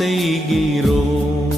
செய்கிறோம்.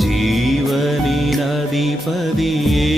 ஜீவனின் அதிபதியே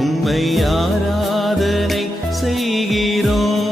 உம்மை ஆராதனை செய்கிறோம்.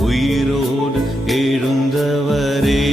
உயிரோடு எழுந்தவரே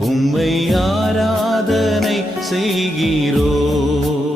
உம்மை ஆராதனை செய்கிறோம்.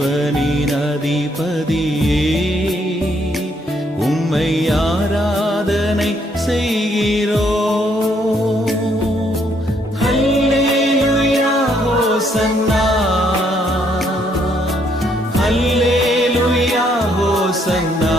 ஜீவனின் அதிபதியே உம்மை ஆராதனை செய்கிறோ. ஹல்லேலுயா ஹோசன்னா. ஹல்லேலுயா ஹோசன்னா.